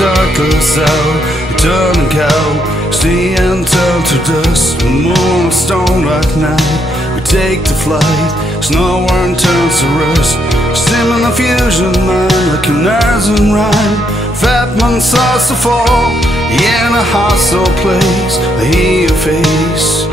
darkest hour Turn and cow See and turn to dust Moon of stone at night We take the flight Snow worm turns to rust Sim in the fusion mind Like a nerves and rhyme Fat man starts to fall In a hostile place I hear your face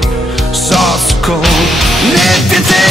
Starts to call And if you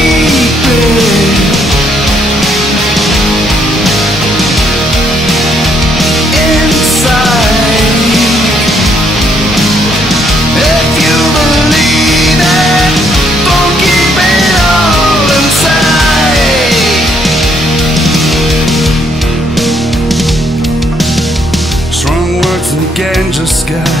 Ganges sky,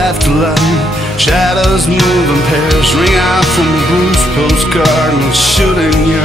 afterlife. Shadows move in pairs, ring out from a Bruce postcard, and shooting you,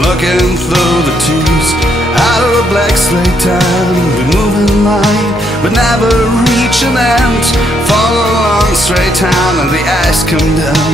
looking through the tears. Out of the black slate time, we move in line, but never reach an end. Follow along straight down, and the ice come down.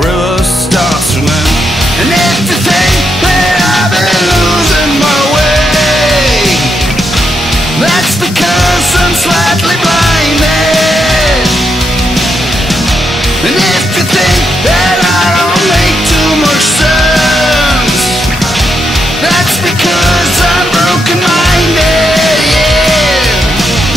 River starts mend. And if you